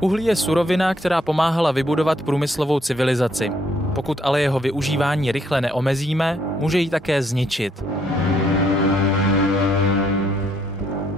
Uhlí je surovina, která pomáhala vybudovat průmyslovou civilizaci. Pokud ale jeho využívání rychle neomezíme, může ji také zničit.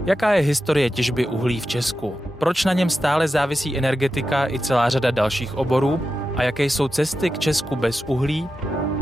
Jaká je historie těžby uhlí v Česku? Proč na něm stále závisí energetika i celá řada dalších oborů? A jaké jsou cesty k Česku bez uhlí?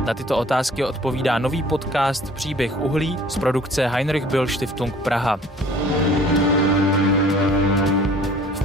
Na tyto otázky odpovídá nový podcast Příběh uhlí z produkce Heinrich Bill Stiftung Praha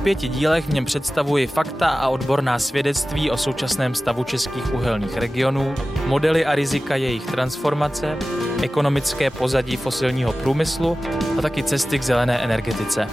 pěti dílech v něm představuji fakta a odborná svědectví o současném stavu českých uhelných regionů, modely a rizika jejich transformace, ekonomické pozadí fosilního průmyslu a taky cesty k zelené energetice.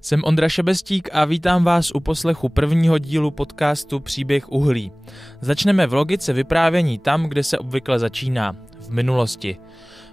Jsem Ondra Šebestík a vítám vás u poslechu prvního dílu podcastu Příběh uhlí. Začneme v logice vyprávění tam, kde se obvykle začíná, v minulosti.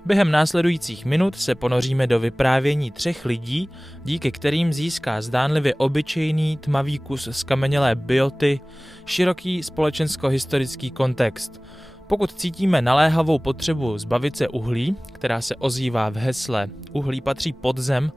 Během následujících minut se ponoříme do vyprávění třech lidí, díky kterým získá zdánlivě obyčejný tmavý kus skamenělé bioty široký společensko-historický kontext. Pokud cítíme naléhavou potřebu zbavit se uhlí, která se ozývá v hesle uhlí patří pod zem,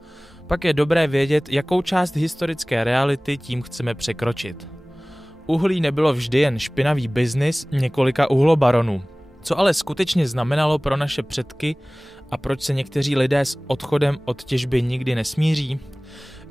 pak je dobré vědět, jakou část historické reality tím chceme překročit. Uhlí nebylo vždy jen špinavý biznis několika uhlobaronů. Co ale skutečně znamenalo pro naše předky a proč se někteří lidé s odchodem od těžby nikdy nesmíří?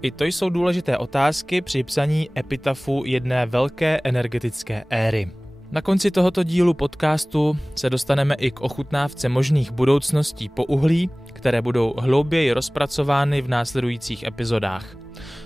I to jsou důležité otázky při psaní epitafu jedné velké energetické éry. Na konci tohoto dílu podcastu se dostaneme i k ochutnávce možných budoucností po uhlí, které budou hlouběji rozpracovány v následujících epizodách.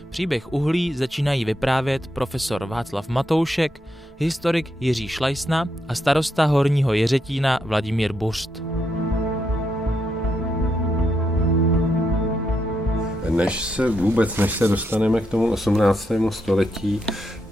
Příběh uhlí začínají vyprávět profesor Václav Matoušek, historik Jiří Šlajsna a starosta Horního Jeřetína Vladimír Buřt. Než se vůbec, než se dostaneme k tomu 18. století,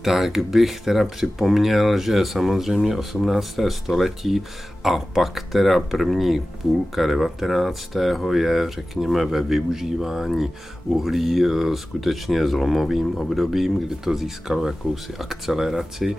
tak bych teda připomněl, že samozřejmě 18. století a pak teda první půlka 19. je, řekněme, ve využívání uhlí e, skutečně zlomovým obdobím, kdy to získalo jakousi akceleraci.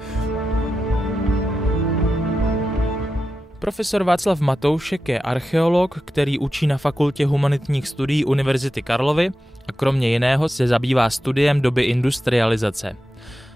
Profesor Václav Matoušek je archeolog, který učí na Fakultě humanitních studií Univerzity Karlovy a kromě jiného se zabývá studiem doby industrializace.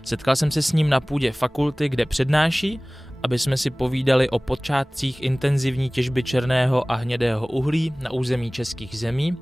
Setkal jsem se s ním na půdě fakulty, kde přednáší, aby jsme si povídali o počátcích intenzivní těžby černého a hnědého uhlí na území českých zemí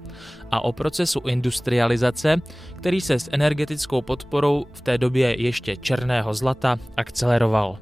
a o procesu industrializace, který se s energetickou podporou v té době ještě černého zlata akceleroval.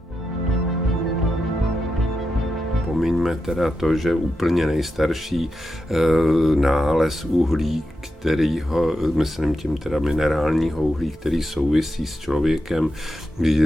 Pomiňme teda to, že úplně nejstarší e, nález uhlí, který ho, myslím tím teda minerálního uhlí, který souvisí s člověkem,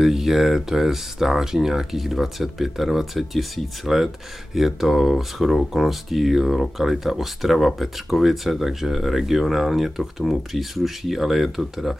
je, to je stáří nějakých 20-25 tisíc let. Je to shodou okolností lokalita Ostrava Petřkovice, takže regionálně to k tomu přísluší, ale je to teda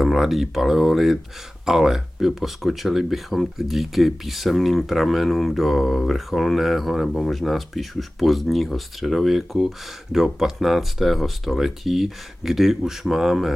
e, mladý paleolit ale poskočili bychom díky písemným pramenům do vrcholného nebo možná spíš už pozdního středověku do 15. století, kdy už máme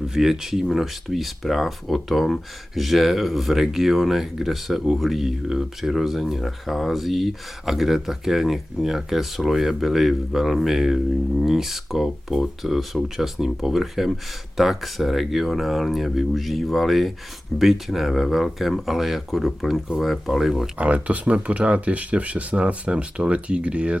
větší množství zpráv o tom, že v regionech, kde se uhlí e, přirozeně nachází a kde také nějaké sloje byly velmi nízko pod e, současným povrchem, tak se regionálně využívaly, byť ne ve velkém, ale jako doplňkové palivo. Ale to jsme pořád ještě v 16. století, kdy je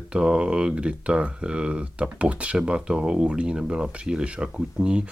to, kdy ta, e, ta potřeba toho uhlí nebyla příliš akutní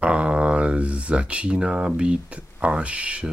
a a začíná být až eh,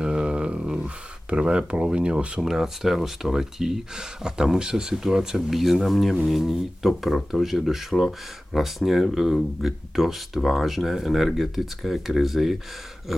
v prvé polovině 18. století a tam už se situace významně mění, to proto, že došlo vlastně eh, k dost vážné energetické krizi. Eh,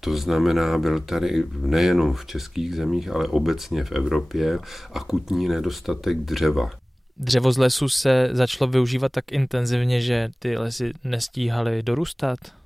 to znamená, byl tady nejenom v českých zemích, ale obecně v Evropě akutní nedostatek dřeva. Dřevo z lesu se začalo využívat tak intenzivně, že ty lesy nestíhaly dorůstat?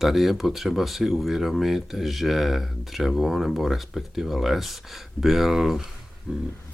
Tady je potřeba si uvědomit, že dřevo nebo respektive les byl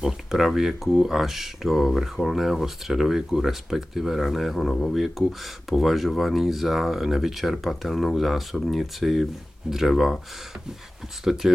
od pravěku až do vrcholného středověku, respektive raného novověku, považovaný za nevyčerpatelnou zásobnici dřeva. V podstatě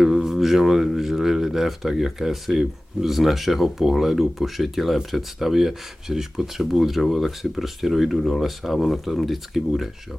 žili, žili lidé v tak jakési z našeho pohledu pošetilé představě, že když potřebuju dřevo, tak si prostě dojdu do lesa a ono tam vždycky bude. Že?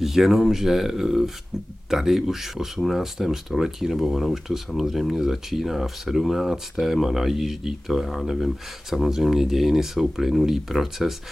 Jenomže eh, tady už v 18. století, nebo ono už to samozřejmě začíná v 17. a najíždí to, já nevím, samozřejmě dějiny jsou plynulý proces,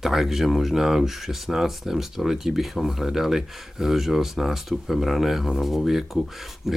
takže možná už v 16. století bychom hledali eh, že s nástupem raného novověku. Eh,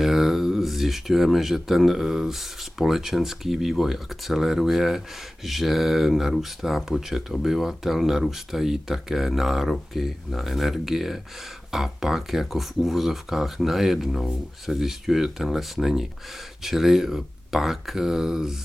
zjišťujeme, že ten eh, společenský vývoj akceleruje, že narůstá počet obyvatel, narůstají také nároky na energie a pak jako v úvozovkách najednou se zjišťuje, že ten les není. Čili pak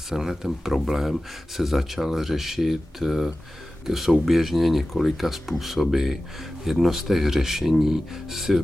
tenhle ten problém se začal řešit souběžně několika způsoby. Jedno z těch řešení,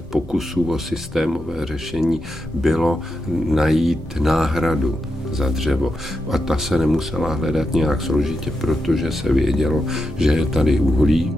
pokusů o systémové řešení, bylo najít náhradu za dřevo. A ta se nemusela hledat nějak složitě, protože se vědělo, že je tady uhlí,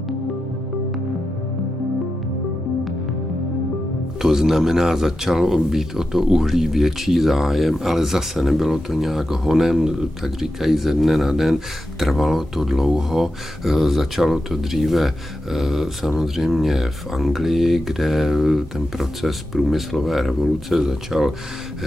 To znamená, začalo být o to uhlí větší zájem, ale zase nebylo to nějak honem, tak říkají ze dne na den. Trvalo to dlouho, e, začalo to dříve e, samozřejmě v Anglii, kde ten proces průmyslové revoluce začal, e,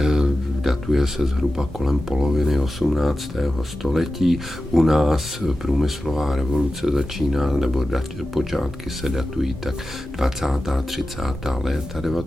datuje se zhruba kolem poloviny 18. století. U nás průmyslová revoluce začíná, nebo počátky se datují tak 20. 30. léta 19.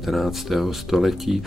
století.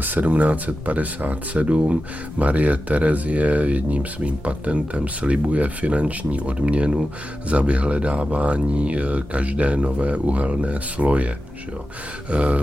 1757 eh, Marie Terezie jedním svým patentem slibuje finanční odměnu za vyhledávání eh, každé nové uhelné sloje.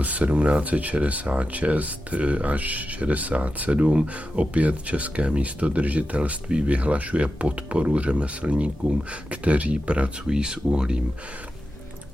1766 eh, až 67 opět České místodržitelství vyhlašuje podporu řemeslníkům, kteří pracují s uhlím.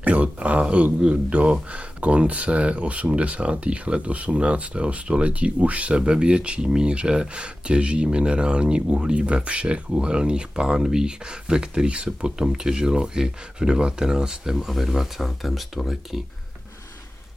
Jo, a do konce 80. let 18. století už se ve větší míře těží minerální uhlí ve všech uhelných pánvích, ve kterých se potom těžilo i v 19. a ve 20. století.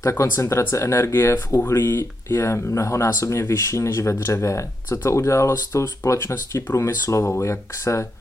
Ta koncentrace energie v uhlí je mnohonásobně vyšší než ve dřevě. Co to udělalo s tou společností průmyslovou? Jak se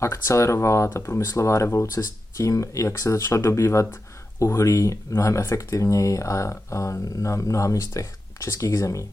akcelerovala ta průmyslová revoluce s tím, jak se začalo dobývat uhlí mnohem efektivněji a, a na mnoha místech českých zemí.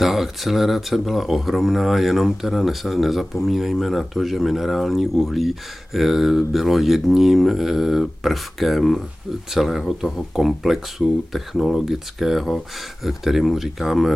Ta akcelerace byla ohromná, jenom teda nezapomínejme na to, že minerální uhlí eh, bylo jedním eh, prvkem celého toho komplexu technologického, eh, kterému říkáme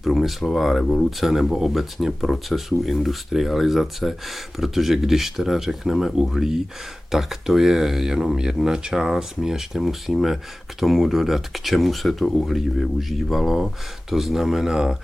průmyslová revoluce nebo obecně procesu industrializace, protože když teda řekneme uhlí, tak to je jenom jedna část. My ještě musíme k tomu dodat, k čemu se to uhlí využívalo. To znamená, e,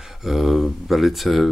velice e,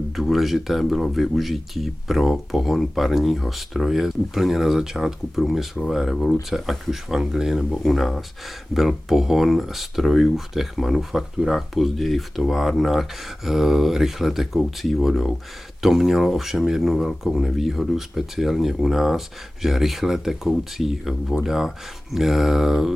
důležité bylo využití pro pohon parního stroje. Úplně na začátku průmyslové revoluce, ať už v Anglii nebo u nás, byl pohon strojů v těch manufakturách, později v továrnách, e, rychle tekoucí vodou. To mělo ovšem jednu velkou nevýhodu, speciálně u nás, že rychle tekoucí voda eh,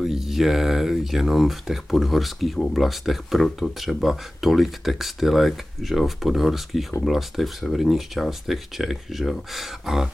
je jenom v těch podhorských oblastech, proto třeba tolik textilek že jo, v podhorských oblastech, v severních částech Čech. Že jo, a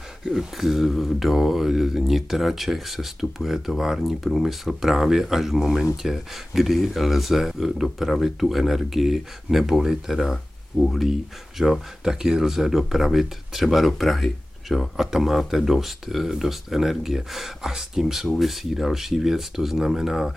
do nitra Čech se stupuje tovární průmysl právě až v momentě, kdy lze dopravit tu energii, neboli teda uhlí, že, tak ji lze dopravit třeba do Prahy. Že? A tam máte dost, eh, dost energie. A s tím souvisí další věc, to znamená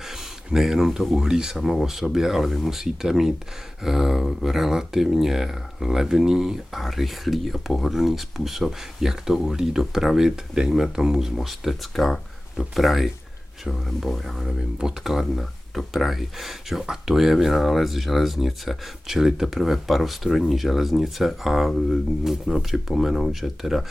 nejenom to uhlí samo o sobě, ale vy musíte mít uh, relativně levný a rychlý a pohodlný způsob, jak to uhlí dopravit, dejme tomu z Mostecka do Prahy, že? nebo já nevím, odkladna do Prahy. Že A to je vynález železnice, čili teprve parostrojní železnice a nutno připomenout, že teda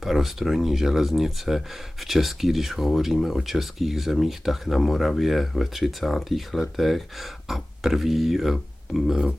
parostrojní železnice v český, když hovoříme o českých zemích, tak na Moravě ve 30. letech a první eh,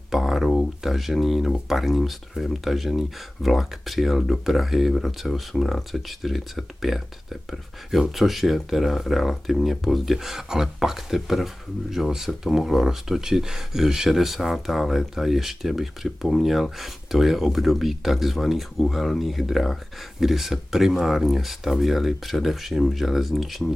párou tažený nebo parním strojem tažený vlak přijel do Prahy v roce 1845 teprve. Jo, což je teda relativně pozdě, ale pak teprve že se to mohlo roztočit. 60. léta ještě bych připomněl, to je období takzvaných úhelných dráh, kdy se primárně stavěly především železniční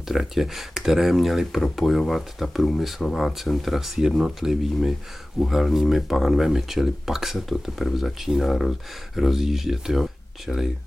tratě, které měly propojovat ta průmyslová centra s jednotlivými uhelnými pánvemi, čili pak se to teprve začíná roz, rozjíždět, jo. Čili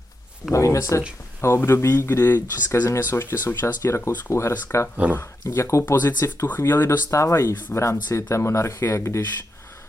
Bavíme se o období, kdy české země jsou ještě součástí Rakousko-Uherska. Ano. Jakou pozici v tu chvíli dostávají v rámci té monarchie, když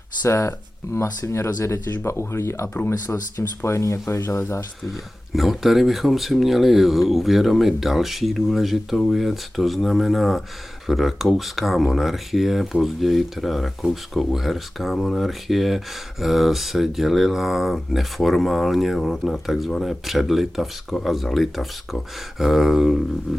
se masivně rozjede těžba uhlí a průmysl s tím spojený, jako je železářství? No, tady bychom si měli uvědomit další důležitou věc, to znamená rakouská monarchie, později teda rakousko-uherská monarchie, eh, se dělila neformálně na takzvané předlitavsko a zalitavsko. Eh,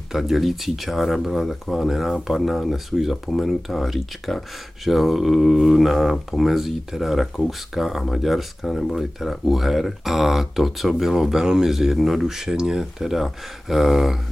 ta dělící čára byla taková nenápadná, nesůj zapomenutá říčka, že eh, na pomezí teda Rakouska a Maďarska, neboli teda Uher. A to, co bylo velmi zjednodušeně, teda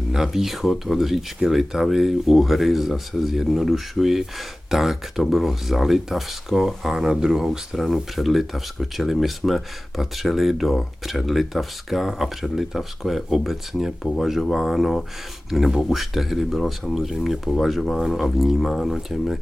na východ od říčky Litavy, Uhry zase se zjednodušuji, tak to bylo za Litavsko a na druhou stranu předlitavsko. Čili my jsme patřili do předlitavska a předlitavsko je obecně považováno, nebo už tehdy bylo samozřejmě považováno a vnímáno těmi e,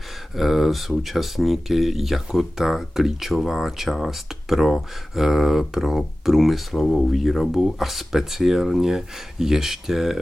současníky jako ta klíčová část pro, e, pro průmyslovou výrobu a speciálně ještě e,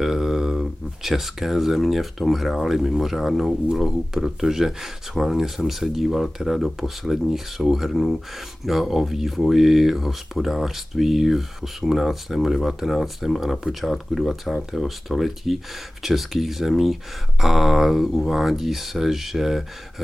české země v tom hrály mimořádnou úlohu, protože Schválně jsem se díval teda do posledních souhrnů eh, o vývoji hospodářství v 18., 19. a na počátku 20. století v českých zemích a uvádí se, že eh,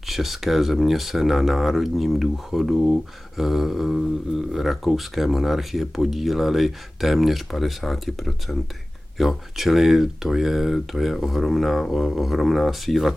české země se na národním důchodu eh, rakouské monarchie podílely téměř 50%. Jo, čili to je, to je ohromná, ohromná síla,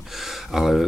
ale e,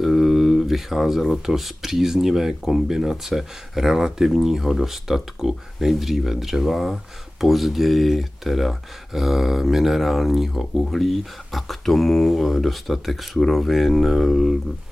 vycházelo to z příznivé kombinace relativního dostatku nejdříve dřeva, později teda e, minerálního uhlí a k tomu e, dostatek surovin,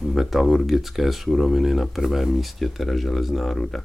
metalurgické suroviny na prvém místě, teda železná ruda.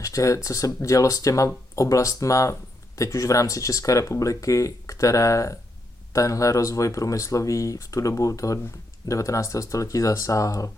Ještě co se dělo s těma oblastma teď už v rámci České republiky, které tenhle rozvoj průmyslový v tu dobu toho 19. století zasáhl.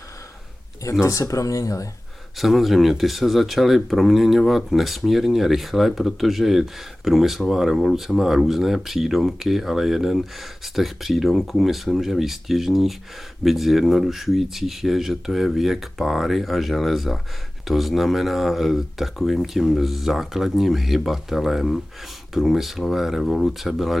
Jak no. ty se proměnily? Samozřejmě, ty se začaly proměňovat nesmírně rychle, protože průmyslová revoluce má různé přídomky, ale jeden z těch přídomků, myslím, že výstěžných, byť zjednodušujících, je, že to je věk páry a železa. To znamená, eh, takovým tím základním hybatelem průmyslové revoluce byla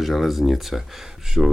železnice.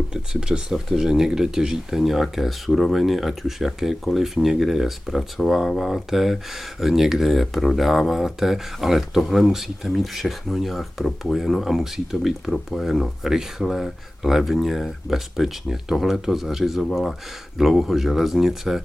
Teď si představte, že někde těžíte nějaké suroviny, ať už jakékoliv, někde je zpracováváte, někde je prodáváte, ale tohle musíte mít všechno nějak propojeno a musí to být propojeno rychle, levně, bezpečně. Tohle to zařizovala dlouho železnice,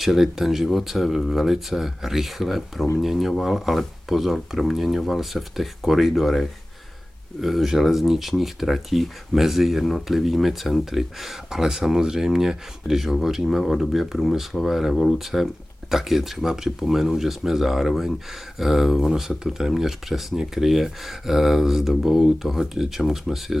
Čili ten život se velice rychle proměňoval, ale pozor, proměňoval se v těch koridorech e, železničních tratí mezi jednotlivými centry. Ale samozřejmě, když hovoříme o době průmyslové revoluce, tak je třeba připomenout, že jsme zároveň, eh, ono se to téměř přesně kryje eh, s dobou toho, čemu jsme si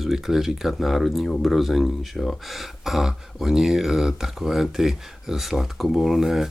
zvykli říkat národní obrození. Že jo? A oni eh, takové ty sladkobolné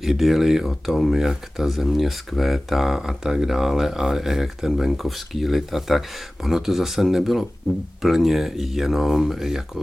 idyly o tom, jak ta země skvétá a tak dále a jak ten venkovský lid a tak. Ono to zase nebylo úplně jenom jako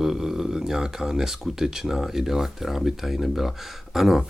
nějaká neskutečná idyla, která by tady nebyla. Ano,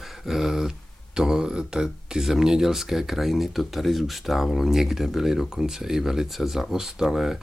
to, ta, ty zemědělské krajiny, to tady zůstávalo. Někde byly dokonce i velice zaostalé e,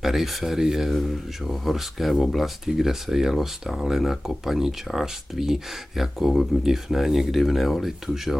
periferie, že, horské oblasti, kde se jelo stále na kopaničářství, jako divné někdy v neolitu. Že,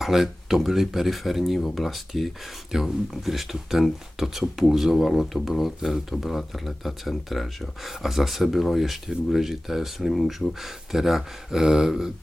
ale to byly periferní oblasti, jo, když to, ten, to, co pulzovalo, to, bylo, to byla tahle ta centra. Že? A zase bylo ještě důležité, jestli můžu, teda e,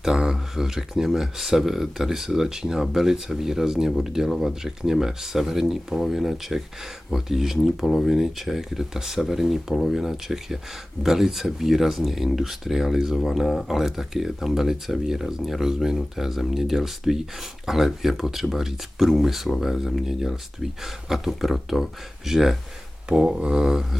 ta, řekněme, se, tady se začíná velice výrazně oddělovat, řekněme, severní polovina Čech od jižní poloviny Čech, kde ta severní polovina Čech je velice výrazně industrializovaná, ale taky je tam velice výrazně rozvinuté zemědělství, ale je potřeba říct průmyslové zemědělství. A to proto, že po eh,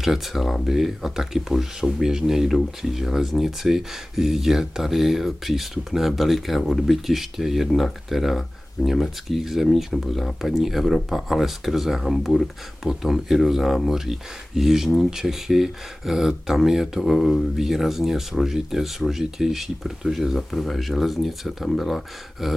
řece Laby a taky po souběžně jdoucí železnici je tady přístupné veliké odbytiště, jedna, která v německých zemích nebo západní Evropa, ale skrze Hamburg potom i do zámoří. Jižní Čechy, eh, tam je to eh, výrazně složitě, složitější, protože za prvé železnice tam byla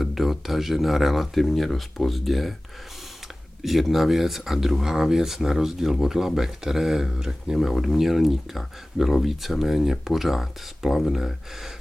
dotažena relativně dost pozdě, jedna věc a druhá věc na rozdíl od Labe, které, řekněme, od Mělníka bylo víceméně pořád splavné,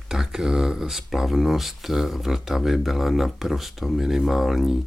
tak eh, splavnost eh, Vltavy byla naprosto minimální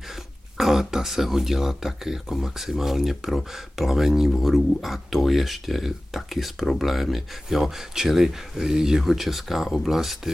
a ta se hodila tak jako maximálně pro plavení vodů a to ještě taky s problémy. Jo? Čili eh, jeho česká oblast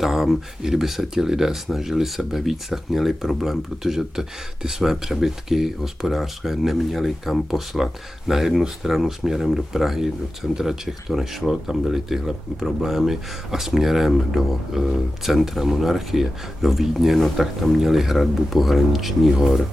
tam, i kdyby se ti lidé snažili sebe víc, tak měli problém, protože ty, ty své přebytky hospodářské neměli kam poslat. Na jednu stranu směrem do Prahy, do centra Čech to nešlo, tam byly tyhle problémy a směrem do e, centra monarchie, do Vídně, no tak tam měli hradbu pohraniční hor.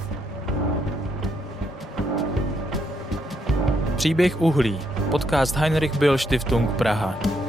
Příběh uhlí. Podcast Heinrich Bill Stiftung Praha.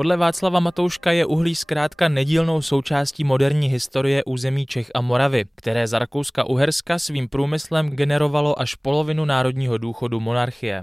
Podle Václava Matouška je uhlí zkrátka nedílnou součástí moderní historie území Čech a Moravy, které za Rakouska-Uherska svým průmyslem generovalo až polovinu národního důchodu monarchie.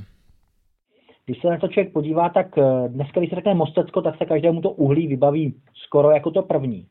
Když se na to člověk podívá, tak eh, dneska, když se řekne Mostecko, tak se každému to uhlí vybaví skoro jako to první.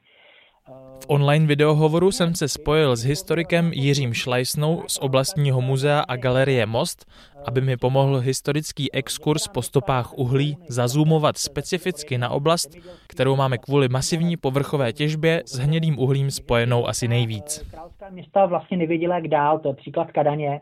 V online videohovoru jsem se spojil s historikem Jiřím Šlajsnou z oblastního muzea a galerie Most, aby mi pomohl historický exkurs po stopách uhlí zazumovat specificky na oblast, kterou máme kvůli masivní povrchové těžbě s hnědým uhlím spojenou asi nejvíc. Královská města vlastně nevěděla, jak dál, to je příklad Kadaně,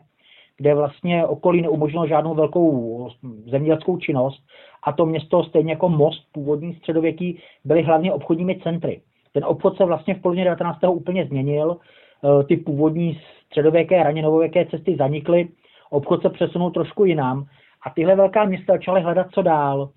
kde vlastně okolí neumožnilo žádnou velkou zemědělskou činnost a to město, stejně jako most původní středověký, byly hlavně obchodními centry. Ten obchod se vlastně v polovině 19. úplně změnil, e, ty původní středověké, raně novověké cesty zanikly, obchod se přesunul trošku jinam a tyhle velká města začaly hledat, co dál.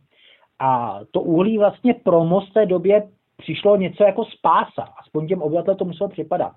A to uhlí vlastně pro most té době přišlo něco jako spása, aspoň těm obyvatelům to muselo připadat.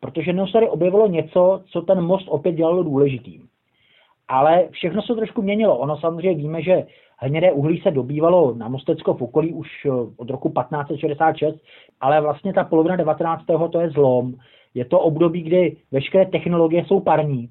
Protože se tady objevilo něco, co ten most opět dělalo důležitým. Ale všechno se trošku měnilo. Ono samozřejmě víme, že hnědé uhlí se dobývalo na Mostecko v okolí už eh, od roku 1566, ale vlastně ta polovina 19. to je zlom. Je to období, kdy veškeré technologie jsou parní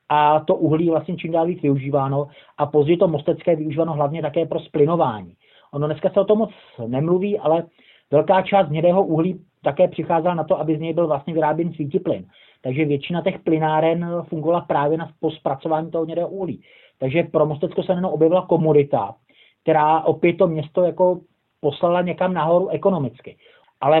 a to uhlí vlastně čím dál víc využíváno a později to mostecké je využíváno hlavně také pro splinování. Ono dneska se o tom moc nemluví, ale velká část hnědého uhlí také přicházela na to, aby z něj byl vlastně vyráběn svítiplyn. Takže většina těch plynáren fungovala právě na, zpracování toho hnědého uhlí. Takže pro Mostecko se jenom objevila komodita, která opět to město jako poslala někam nahoru ekonomicky. Ale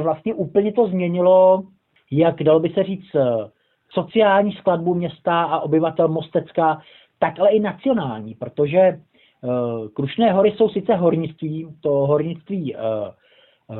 vlastně úplně to změnilo, jak dalo by se říct, eh, sociální skladbu města a obyvatel Mostecka, tak ale i nacionální, protože uh, Krušné hory jsou sice hornictví, to hornictví uh,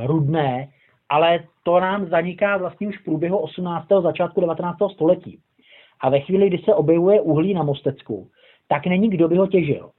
rudné, ale to nám zaniká vlastně už v průběhu 18. začátku 19. století. A ve chvíli, kdy se objevuje uhlí na Mostecku, tak není kdo by ho těžil.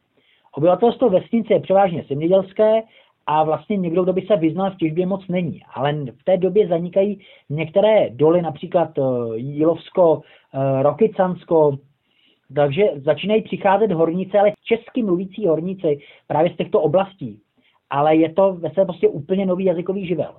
Obyvatelstvo vesnice je převážně zemědělské a vlastně někdo, kdo by se vyznal v těžbě, moc není. Ale v té době zanikají některé doly, například eh, Jílovsko, eh, Rokycansko, takže začínají přicházet horníci, ale česky mluvící horníci právě z těchto oblastí. Ale je to ve prostě úplně nový jazykový živel.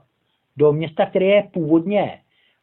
Do města, které je původně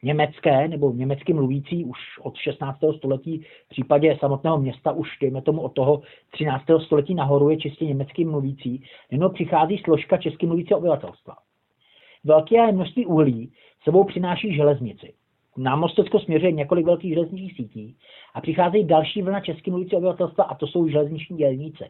německé nebo německy mluvící už od 16. století, v případě samotného města už, dejme tomu, od toho 13. století nahoru je čistě německy mluvící, jenom přichází složka česky mluvící obyvatelstva. Velké množství uhlí sebou přináší železnici. Na Mostecko směřuje několik velkých železničních sítí a přicházejí další vlna česky mluvící obyvatelstva a to jsou železniční dělníci.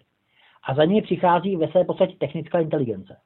A za nimi přichází ve své podstatě technická inteligence.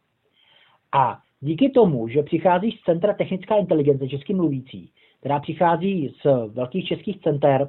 A Díky tomu, že přichází z Centra technická inteligence český mluvící, která přichází z velkých českých center,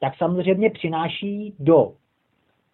tak samozřejmě přináší do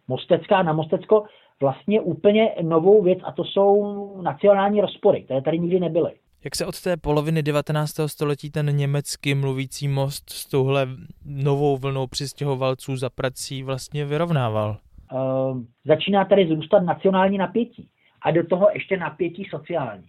Mostecká na Mostecko vlastně úplně novou věc a to jsou nacionální rozpory, které tady nikdy nebyly. Jak se od té poloviny 19. století ten německy mluvící most s touhle novou vlnou přistěhovalců za prací vlastně vyrovnával? Uh, začíná tady zrůstat nacionální napětí a do toho ještě napětí sociální.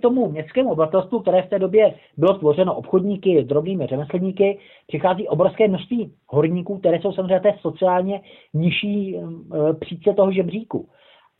Tomu městskému obyvatelstvu, které v té době bylo tvořeno obchodníky, drobnými řemeslníky, přichází obrovské množství horníků, které jsou samozřejmě té sociálně nižší uh, příčce toho žebříku.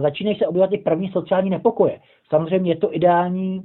Začínají se objevovat i první sociální nepokoje. Samozřejmě je to ideální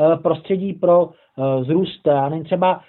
Eh, prostředí pro eh, zrůst, já nevím, třeba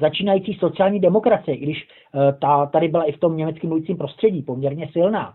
začínající sociální demokracie, i když ta tady byla i v tom německém mluvícím prostředí poměrně silná.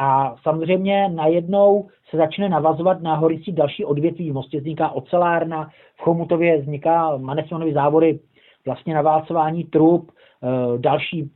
A samozřejmě najednou se začne navazovat na horicí další odvětví. V Mostě vzniká ocelárna, v Chomutově vzniká Manesmanovy závody, vlastně naválcování trub, další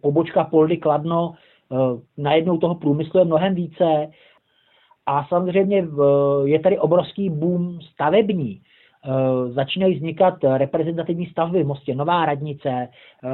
pobočka Poldy Kladno, najednou toho průmyslu je mnohem více a samozřejmě je tady obrovský boom stavební. E, začínají vznikat reprezentativní stavby v Mostě, nová radnice, e,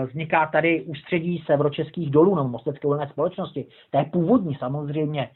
vzniká tady ústředí severočeských dolů, nebo Mostecké volné společnosti. To je původní samozřejmě,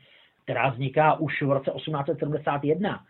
která vzniká už v roce 1871.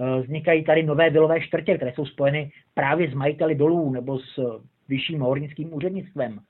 E, vznikají tady nové vilové čtvrtě, které jsou spojeny právě s majiteli dolů nebo s vyšším hornickým úřednictvem.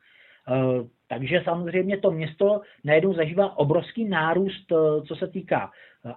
Takže samozřejmě to město najednou zažívá obrovský nárůst, co se týká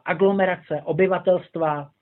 aglomerace, obyvatelstva, eh,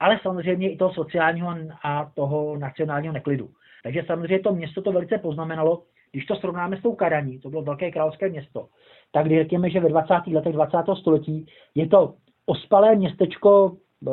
ale samozřejmě i toho sociálního a toho nacionálního neklidu. Takže samozřejmě to město to velice poznamenalo. Když to srovnáme s tou Karaní, to bylo velké královské město, tak řekněme, že ve 20. letech 20. století je to ospalé městečko eh,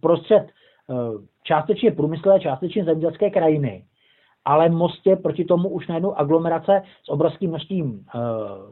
prostřed eh, částečně průmyslové, částečně zemědělské krajiny, ale Mostě proti tomu už najednou aglomerace s obrovským množstvím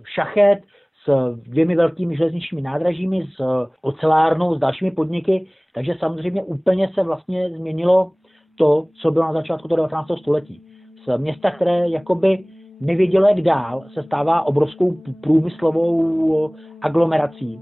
šachet, s dvěmi velkými železničními nádražími, s ocelárnou, s dalšími podniky, takže samozřejmě úplně se vlastně změnilo to, co bylo na začátku toho 19. století. Z města, které jakoby nevědělo, jak dál, se stává obrovskou průmyslovou aglomerací.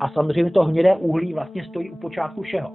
A samozřejmě to hnědé uhlí vlastně stojí u počátku všeho.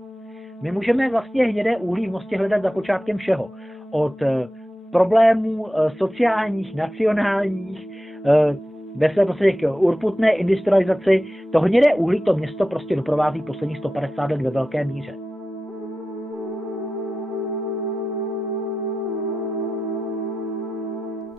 My můžeme vlastně hnědé uhlí v Mostě hledat za počátkem všeho. Od eh, problémů eh, sociálních, nacionálních, eh, ve své podstatě k urputné industrializaci. To hnědé uhlí to město prostě doprovází posledních 150 let ve velké míře.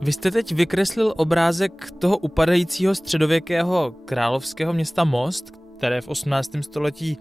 Vy jste teď vykreslil obrázek toho upadajícího středověkého královského města Most, které v 18. století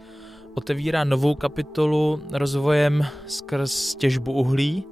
otevírá novou kapitolu rozvojem skrz těžbu uhlí.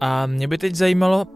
A mě by teď zajímalo,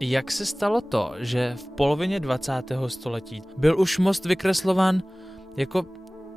jak se stalo to, že v polovině 20. století byl už most vykreslován jako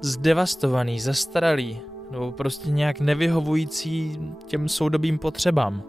zdevastovaný, zastaralý, nebo prostě nějak nevyhovující těm soudobým potřebám?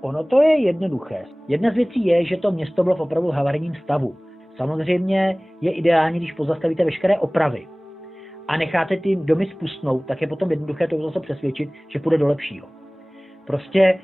Ono to je jednoduché. Jedna z věcí je, že to město bylo v opravdu havarijním stavu. Samozřejmě je ideální, když pozastavíte veškeré opravy a necháte ty domy spustnout, tak je potom jednoduché to zase přesvědčit, že půjde do lepšího. Prostě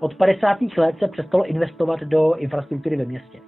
od 50. let se přestalo investovat do infrastruktury ve městě.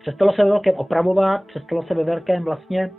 Přestalo se ve velkém opravovat, přestalo se ve velkém vlastně e,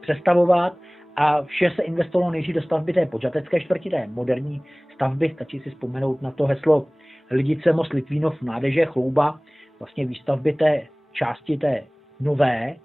přestavovat a vše se investovalo nejdřív do stavby té podžatecké čtvrti, té moderní stavby. Stačí si vzpomenout na to heslo Lidice, Most, Litvínov, Mládeže, Chlouba, vlastně výstavby té části té nové,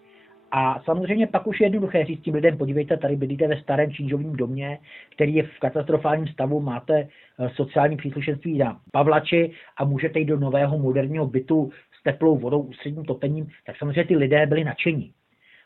a samozřejmě pak už je jednoduché říct tím lidem, podívejte, tady bydlíte ve starém čížovém domě, který je v katastrofálním stavu, máte eh, sociální příslušenství na Pavlači a můžete jít do nového moderního bytu s teplou vodou, ústředním topením, tak samozřejmě ty lidé byli nadšení.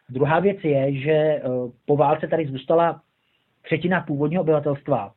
Druhá věc je, že eh, po válce tady zůstala třetina původního obyvatelstva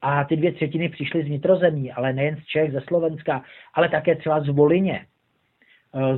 a ty dvě třetiny přišly z vnitrozemí, ale nejen z Čech, ze Slovenska, ale také třeba z Volině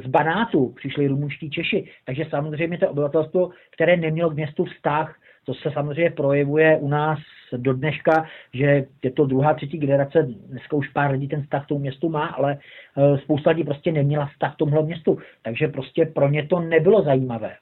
z Banátu přišli rumunští Češi, takže samozřejmě to obyvatelstvo, které nemělo k městu vztah, to se samozřejmě projevuje u nás do dneška, že je to druhá, třetí generace, dneska už pár lidí ten vztah k tomu městu má, ale eh, spousta lidí prostě neměla vztah k tomuhle městu, takže prostě pro ně to nebylo zajímavé.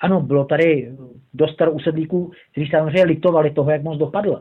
Ano, bylo tady dost usedlíků, kteří samozřejmě litovali toho, jak moc dopadl,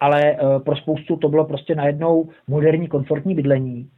ale eh, pro spoustu to bylo prostě najednou moderní, komfortní bydlení,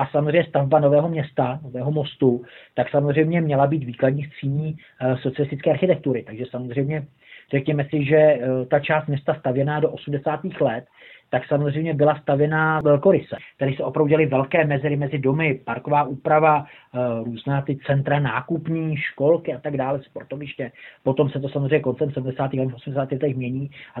a samozřejmě stavba nového města, nového mostu, tak samozřejmě měla být výkladní skříní eh, socialistické architektury. Takže samozřejmě řekněme si, že eh, ta část města stavěná do 80. let, tak samozřejmě byla stavěna velkoryse. Tady se opravdu děly velké mezery mezi domy, parková úprava, eh, různá ty centra nákupní, školky a tak dále, sportoviště. Potom se to samozřejmě koncem 70. let, 80. letech mění a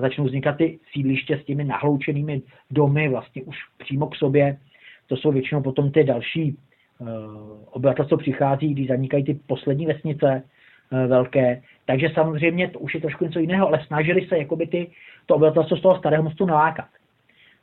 začnou vznikat ty sídliště s těmi nahloučenými domy vlastně už přímo k sobě. To jsou většinou potom ty další uh, obyvatelstvo přichází, když zanikají ty poslední vesnice uh, velké. Takže samozřejmě to už je trošku něco jiného, ale snažili se jakoby ty, to obyvatelstvo z toho starého mostu nalákat.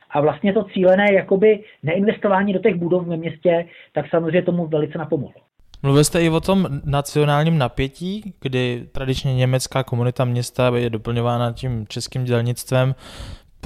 A vlastně to cílené jakoby neinvestování do těch budov ve městě, tak samozřejmě tomu velice napomohlo. Mluvil jste i o tom nacionálním napětí, kdy tradičně německá komunita města je doplňována tím českým dělnictvem,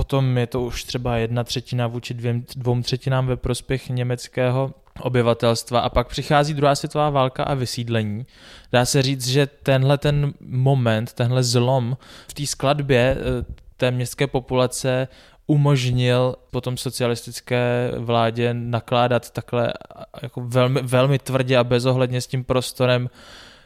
potom je to už třeba jedna třetina vůči dvěm, dvou třetinám ve prospěch německého obyvatelstva a pak přichází druhá světová válka a vysídlení. Dá se říct, že tenhle ten moment, tenhle zlom v té skladbě eh, té městské populace umožnil potom socialistické vládě nakládat takhle jako velmi, velmi tvrdě a bezohledně s tím prostorem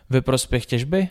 ve prospěch těžby?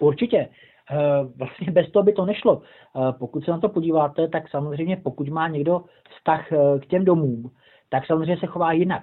Určitě. Eh, vlastně bez toho by to nešlo. Eh, pokud se na to podíváte, tak samozřejmě pokud má někdo vztah eh, k těm domům, tak samozřejmě se chová jinak.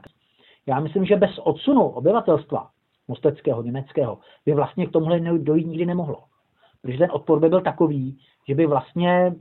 Já myslím, že bez odsunu obyvatelstva mosteckého, německého, by vlastně k tomuhle dojít nikdy nemohlo. Protože ten odpor by byl takový, že by vlastně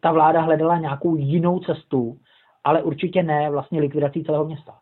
ta vláda hledala nějakou jinou cestu, ale určitě ne vlastně likvidací celého města.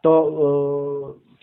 To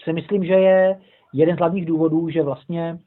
si myslím, že je jeden z hlavních důvodů, že vlastně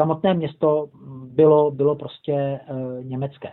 samotné město bylo, bylo prostě uh, německé.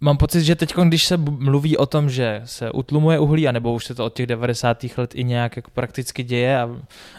Mám pocit, že teď, když se mluví o tom, že se utlumuje uhlí, anebo už se to od těch 90. let i nějak jako prakticky děje a,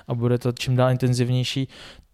a bude to čím dál intenzivnější,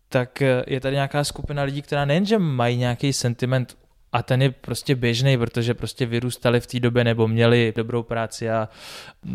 tak je tady nějaká skupina lidí, která nejenže mají nějaký sentiment a ten je prostě běžný, protože prostě vyrůstali v té době nebo měli dobrou práci a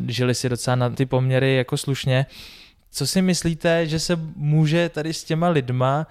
žili si docela na ty poměry jako slušně. Co si myslíte, že se může tady s těma lidma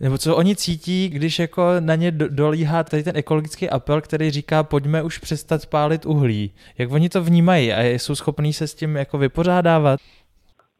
nebo co oni cítí, když jako na ně dolíhá tady ten ekologický apel, který říká, pojďme už přestat pálit uhlí. Jak oni to vnímají a jsou schopní se s tím jako vypořádávat?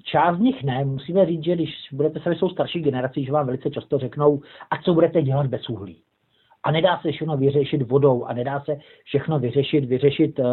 Část z nich ne. Musíme říct, že když budete se jsou starší generací, že vám velice často řeknou, a co budete dělat bez uhlí. A nedá se všechno vyřešit vodou a nedá se všechno vyřešit, vyřešit uh,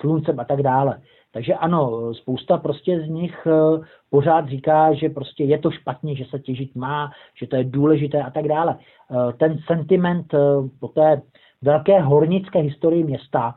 sluncem a tak dále. Takže ano, spousta prostě z nich uh, pořád říká, že prostě je to špatně, že se těžit má, že to je důležité a tak dále. Uh, ten sentiment uh, po té velké hornické historii města,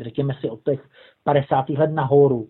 řekněme si od těch 50. let nahoru,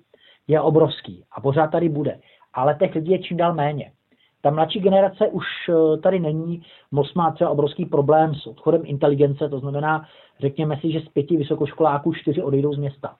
je obrovský a pořád tady bude. Ale těch lidí je čím dál méně. Ta mladší generace už eh, tady není. Most má třeba obrovský problém s odchodem inteligence, to znamená, řekněme si, že z pěti vysokoškoláků čtyři odejdou z města.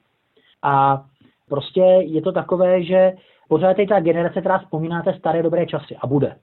A prostě je to takové, že pořád je ta generace, která vzpomíná té staré dobré časy a bude.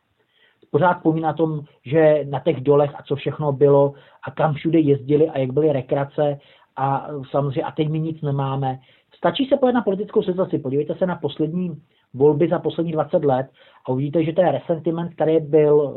Pořád vzpomíná tom, že na těch dolech a co všechno bylo a kam všude jezdili a jak byly rekreace a samozřejmě a teď my nic nemáme. Stačí se pojet na politickou situaci. Podívejte se na poslední volby za poslední 20 let a uvidíte, že ten resentiment, který byl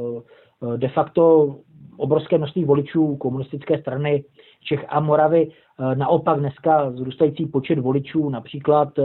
eh, de facto obrovské množství voličů komunistické strany Čech a Moravy, eh, naopak dneska zrůstající počet voličů, například eh,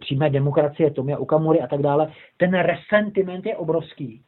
přímé demokracie Tomia Okamury a tak dále, ten resentiment je obrovský.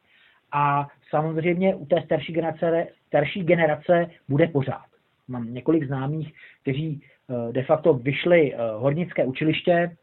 A samozřejmě u té starší generace, starší generace bude pořád. Mám několik známých, kteří de facto vyšli hornické učiliště,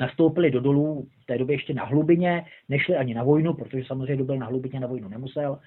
nastoupili do dolů, v té době ještě na hlubině, nešli ani na vojnu, protože samozřejmě kdo byl na hlubině na vojnu nemusel,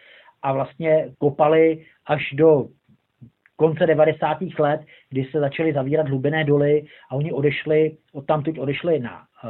a vlastně kopali až do konce 90. let, kdy se začaly zavírat hlubiné doly a oni odešli, odtamtud odešli na uh,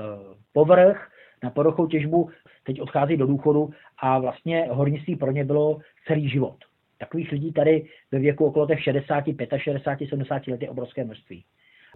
povrch, na povrchou těžbu, teď odchází do důchodu a vlastně hornictví pro ně bylo celý život. Takových lidí tady ve věku okolo těch 60, 65, 70 let je obrovské množství.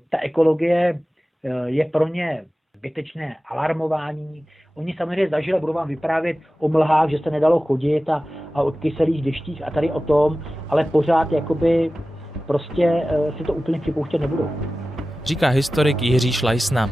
Ta ekologie eh, je pro ně zbytečné alarmování. Oni samozřejmě zažili, budu vám vyprávět o mlhách, že se nedalo chodit a, a o kyselých deštích a tady o tom, ale pořád jakoby prostě uh, si to úplně připouštět nebudou. Říká historik Jiří Šlajsna.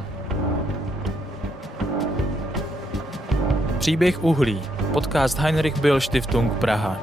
Příběh uhlí. Podcast Heinrich Bill Stiftung Praha.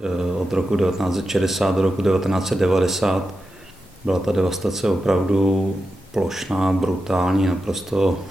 Eh, od roku 1960 do roku 1990 byla ta devastace opravdu plošná, brutální, naprosto,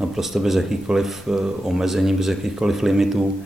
naprosto bez jakýchkoliv eh, omezení, bez jakýchkoliv limitů.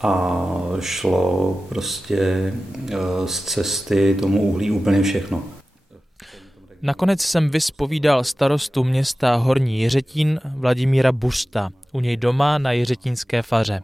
a šlo prostě eh, z cesty tomu uhlí úplně všechno. Nakonec jsem vyspovídal starostu města Horní Jiřetín Vladimíra Busta u něj doma na Jiřetínské faře.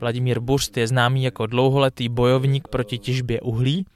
Vladimír Burst je známý jako dlouholetý bojovník proti těžbě uhlí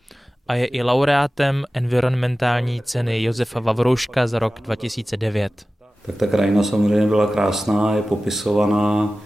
a je i laureátem environmentální ceny Josefa Vavrouška za rok 2009. Tak ta krajina samozřejmě byla krásná, je popisovaná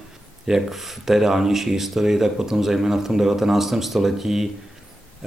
jak v té dálnější historii, tak potom zejména v tom 19. století eh,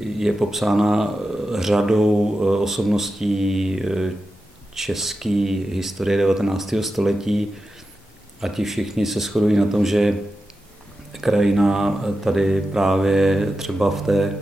je popsána řadou eh, osobností eh, české historie 19. století a ti všichni se shodují na tom, že krajina tady právě třeba v té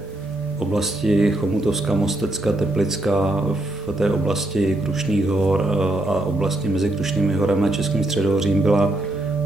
oblasti Chomutovska, Mostecka, Teplicka, v té oblasti Krušných hor a oblasti mezi Krušnými horami a Českým středohořím byla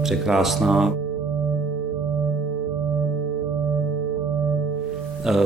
překrásná.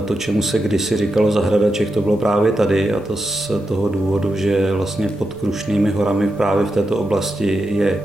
To, čemu se kdysi říkalo zahrada Čech, to bylo právě tady a to z toho důvodu, že vlastně pod Krušnými horami právě v této oblasti je e,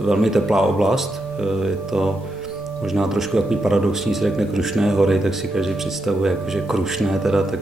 velmi teplá oblast. Je to možná trošku takový paradoxní, se řekne Krušné hory, tak si každý představuje, jako, že Krušné teda, tak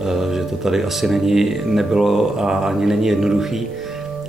e, že to tady asi není, nebylo a ani není jednoduchý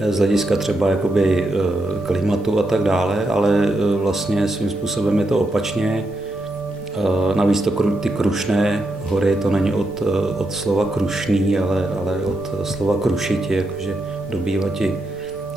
z hlediska třeba jakoby eh, klimatu a tak dále, ale eh, vlastně svým způsobem je to opačně. Eh, navíc to, ty krušné hory, to není od, od slova krušný, ale, ale od slova krušiti, jakože dobývati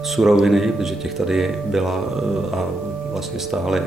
suroviny, protože těch tady byla a vlastně stále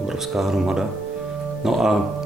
obrovská hromada. No a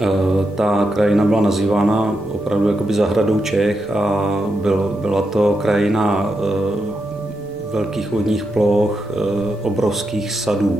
Eh, ta krajina byla nazývána opravdu jakoby zahradou Čech a byl, byla to krajina eh, velkých vodních ploch, eh, obrovských sadů.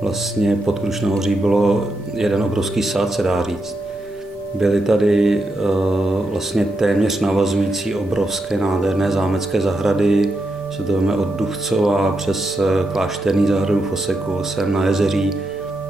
Vlastně pod Krušnohoří bylo jeden obrovský sad, se dá říct. Byly tady vlastně téměř navazující obrovské nádherné zámecké zahrady, se to od Duchcova přes klášterní zahradu v Oseku, sem na jezeří,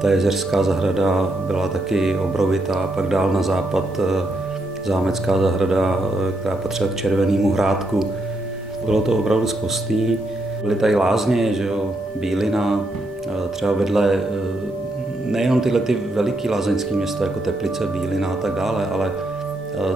ta jezerská zahrada byla taky obrovitá, pak dál na západ eh, zámecká zahrada, eh, která patřila k Červenému hrádku. Bylo to opravdu zkostný. Byly tady lázně, že jo, Bílina, eh, třeba vedle nejenom tyhle ty veliký lázeňský města, jako Teplice, Bílina a tak dále, ale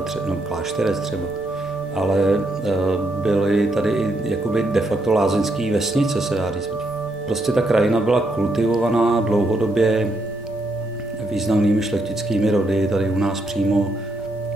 třeba, no, Klášterec třeba, ale byly tady i jakoby de facto lázeňské vesnice, se dá říct. Prostě ta krajina byla kultivovaná dlouhodobě významnými šlechtickými rody, tady u nás přímo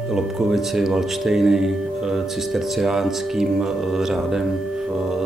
Lobkovici, Valčtejny, eh, cisterciánským eh, řádem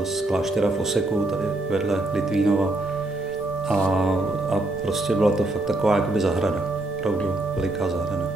z kláštera v Oseku, tady vedle Litvínova. A, a prostě byla to fakt taková jakoby zahrada, opravdu veliká zahrada.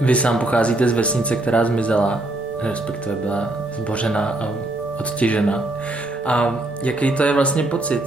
Vy sám pocházíte z vesnice, která zmizela, respektive byla zbořena a odtěžena. A jaký to je vlastně pocit?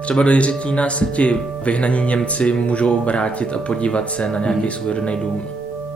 Třeba do Jiřetína se ti vyhnaní Němci můžou vrátit a podívat se na nějaký hmm. svůj rodný dům.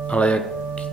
Ale jak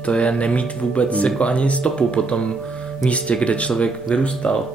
to je nemít vůbec hmm. jako ani stopu po tom místě, kde člověk vyrůstal?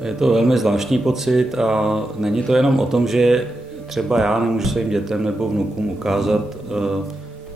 Je to velmi zvláštní pocit a není to jenom o tom, že třeba já nemůžu svým dětem nebo vnukům ukázat uh,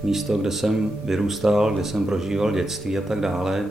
místo, kde jsem vyrůstal, kde jsem prožíval dětství a tak dále,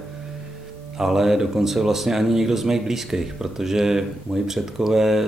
ale dokonce vlastně ani nikdo z mých blízkých, protože moji předkové,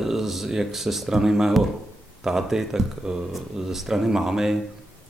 jak se strany mého táty, tak eh, ze strany mámy,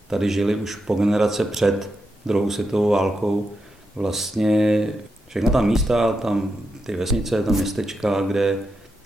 tady žili už po generace před druhou světovou válkou. Vlastně všechna ta místa, tam ty vesnice, ta městečka, kde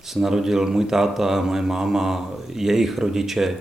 se narodil můj táta, moje máma, jejich rodiče,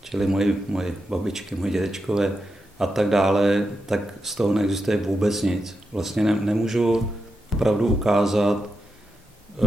čili moje, moje babičky, moje dědečkové a tak dále, tak z toho neexistuje vůbec nic. Vlastně ne, nemůžu opravdu ukázat eh,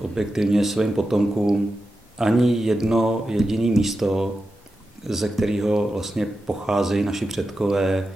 objektivně svým potomkům ani jedno jediné místo, ze kterého vlastně pocházejí naši předkové,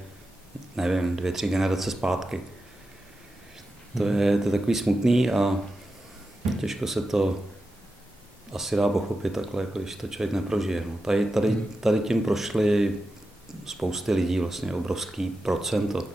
nevím, dvě, tři generace zpátky. To je, to je takový smutný a těžko se to asi dá pochopit takhle, jako když to člověk neprožije. No. Tady, tady, tady tím prošly spousty lidí, vlastně obrovský procento.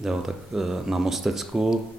Jo, tak eh, na Mostecku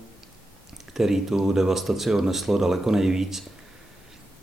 který tu devastaci odneslo daleko nejvíc,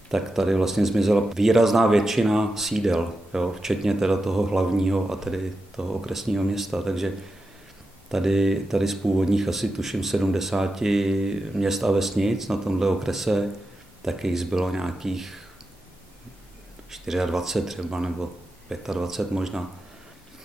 tak tady vlastně zmizela výrazná většina sídel, jo, včetně teda toho hlavního a tedy toho okresního města. Takže tady, tady z původních asi tuším 70 měst a vesnic na tomhle okrese, tak jich zbylo nějakých 24 třeba, nebo 25 možná.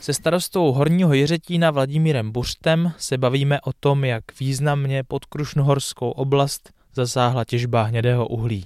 Se starostou Horního Jiřetína Vladimírem Buřtem se bavíme o tom, jak významně pod Krušnohorskou oblast zasáhla těžba hnědého uhlí.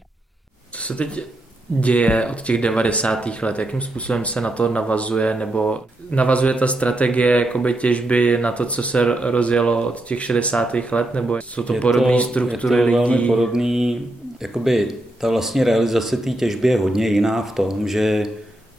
Co se teď děje od těch 90. let? Jakým způsobem se na to navazuje? Nebo navazuje ta strategie jakoby těžby na to, co se rozjelo od těch 60. let? Nebo jsou to podobné struktury je to lidí? velmi podobný, jakoby ta vlastně realizace té těžby je hodně jiná v tom, že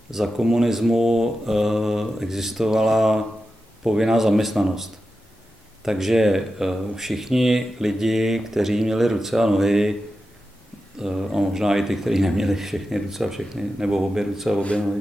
za komunismu e, existovala povinná zaměstnanost. Takže e, všichni lidi, kteří měli ruce a nohy, a možná i ty, kteří neměli všechny ruce a všechny, nebo obě ruce a obě nohy,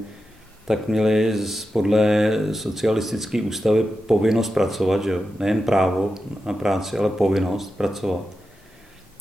tak měli podle socialistické ústavy povinnost pracovat, že jo? nejen právo na práci, ale povinnost pracovat.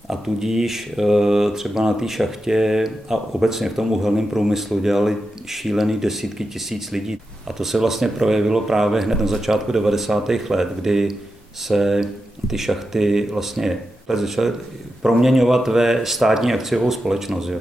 A tudíž třeba na té šachtě a obecně v tom uhelném průmyslu dělali šílený desítky tisíc lidí. A to se vlastně projevilo právě hned na začátku 90. let, kdy se ty šachty vlastně začaly proměňovat ve státní akciovou společnost. Jo.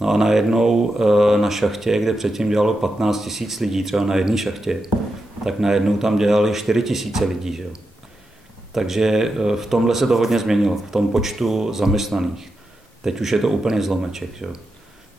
No a najednou na šachtě, kde předtím dělalo 15 tisíc lidí, třeba na jedné šachtě, tak najednou tam dělali 4 tisíce lidí. Že? Takže v tomhle se to hodně změnilo, v tom počtu zaměstnaných. Teď už je to úplně zlomeček. Že?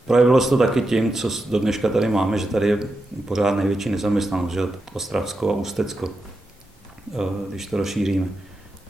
Projevilo se to taky tím, co do dneška tady máme, že tady je pořád největší nezaměstnanost, že? Ostravsko a Ústecko, když to rozšíříme.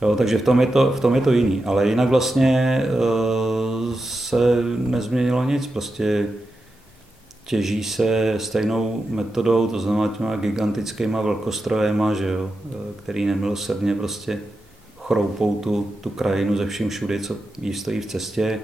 Jo, takže v tom, je to, v tom je to jiný. Ale jinak vlastně uh, se nezměnilo nic. Prostě těží se stejnou metodou, to znamená těma gigantickýma velkostrojema, že jo, který nemilosrdně prostě chroupou tu, tu krajinu ze vším všude, co jí stojí v cestě.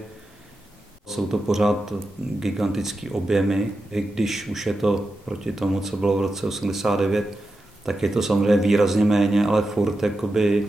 Jsou to pořád gigantické objemy, i když už je to proti tomu, co bylo v roce 89, tak je to samozřejmě výrazně méně, ale furt jakoby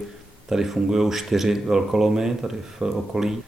Tady fungují čtyři velkolomy tady v okolí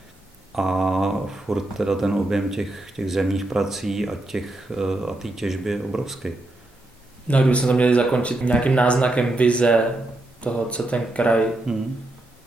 a furt teda ten objem těch, těch zemních prací a těch a té těžby je obrovský. No a kdybychom to měli zakončit nějakým náznakem vize toho, co ten kraj hmm.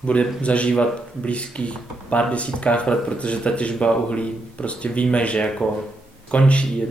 bude zažívat v blízkých pár desítkách let, protože ta těžba uhlí prostě víme, že jako končí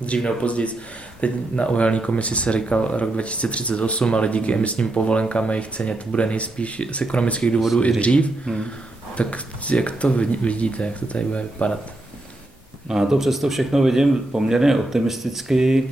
dřív nebo později. Teď na uhelní komisi se říkal rok 2038, ale díky emisním povolenkám a jejich ceně to bude nejspíš z ekonomických důvodů i dřív. Hmm. Tak jak to vidíte, jak to tady bude vypadat? No já to přesto všechno vidím poměrně optimisticky.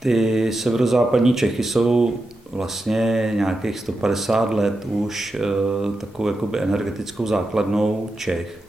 Ty severozápadní Čechy jsou vlastně nějakých 150 let už e, takovou jakoby energetickou základnou Čech.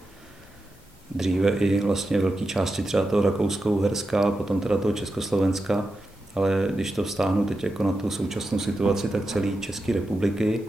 Dříve i vlastně velké části třeba toho Rakouskou, Herska, potom teda toho Československa, ale když to vztáhnu teď jako na tu současnou situaci, tak celý České republiky.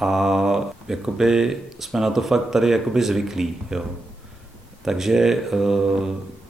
A jakoby jsme na to fakt tady jakoby zvyklí. Jo. Takže eh,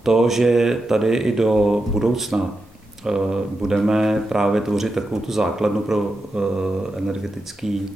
to, že tady i do budoucna eh, budeme právě tvořit takovou tu základnu pro eh, energetický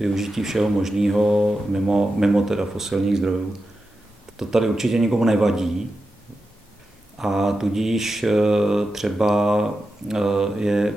využití všeho možného mimo, mimo teda fosilních zdrojů, to tady určitě nikomu nevadí a tudíž třeba je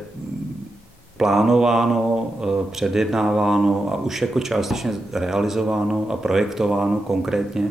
plánováno, eh, předjednáváno a už jako částečně realizováno a projektováno konkrétně,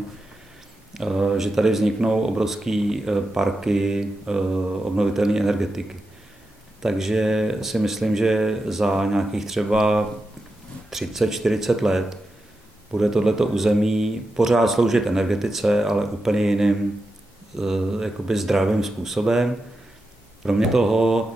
že tady vzniknou obrovské parky obnovitelné energetiky. Takže si myslím, že za nějakých třeba 30-40 let bude tohleto území pořád sloužit energetice, ale úplně jiným eh, jakoby zdravým způsobem. Kromě toho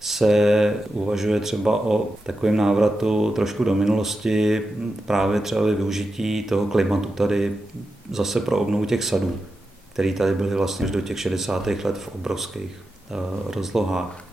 se uvažuje třeba o takovém návratu trošku do minulosti, právě třeba využití toho klimatu tady zase pro obnovu těch sadů, které tady byly vlastně až do těch 60. let v obrovských uh, rozlohách.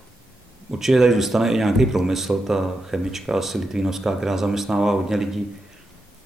Určitě tady zůstane i nějaký průmysl, ta chemička asi litvínovská, která zaměstnává hodně lidí,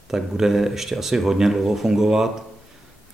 tak bude ještě asi hodně dlouho fungovat.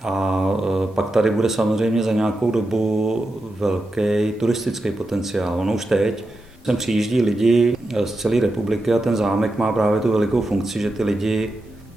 A e, pak tady bude samozřejmě za nějakou dobu velký turistický potenciál. Ono už teď sem přijíždí lidi e, z celé republiky a ten zámek má právě tu velikou funkci, že ty lidi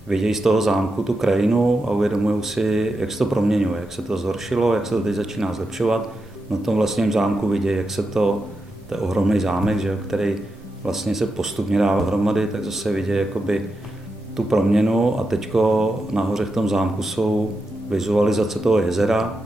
vidějí z toho zámku tu krajinu a uvědomují si, jak se to proměňuje, jak se to zhoršilo, jak se to teď začíná zlepšovat. Na tom vlastním zámku vidějí, jak se to, to je ohromný zámek, že, který vlastně se postupně dává hromady, tak zase vidějí jakoby tu proměnu a teďko nahoře v tom zámku jsou vizualizace toho jezera,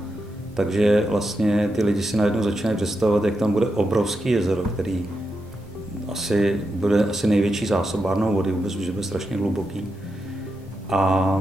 Takže vlastně ty lidi si najednou začínají představovat, jak tam bude obrovský jezero, který asi bude asi největší zásobárnou vody, vůbec, že bude strašně hluboký. A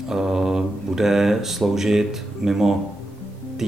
uh, bude sloužit mimo té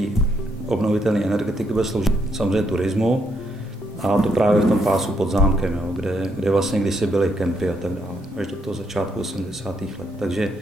obnovitelné energetiky, bude sloužit samozřejmě turismu, a to právě v tom pásu pod zámkem, jo, kde, kde vlastně kdysi byly kempy a tak dále, až do toho začátku 80. let. Takže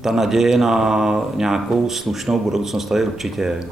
ta naděje na nějakou slušnou budoucnost tady určitě je.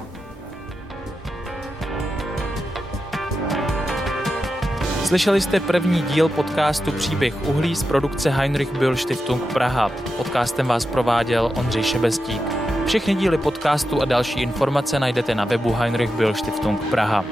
Slyšeli jste první díl podcastu Příběh uhlí z produkce Heinrich Böll Stiftung Praha. Podcastem vás prováděl Ondřej Šebestík. Všechny díly podcastu a další informace najdete na webu Heinrich Böll Stiftung Praha.